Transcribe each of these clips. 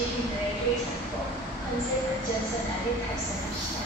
힘내기를 잡고 컨셉 급전선 안에 탑승합시다.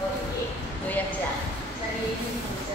어린이, 노약자, 자리에 있는 공자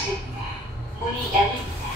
시입니다 문이 열립니다.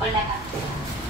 올라갑니다.